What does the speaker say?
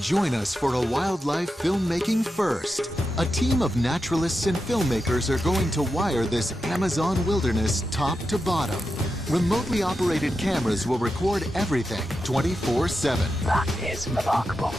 Join us for a wildlife filmmaking first. A team of naturalists and filmmakers are going to wire this Amazon wilderness top to bottom. Remotely operated cameras will record everything 24 7. That is remarkable.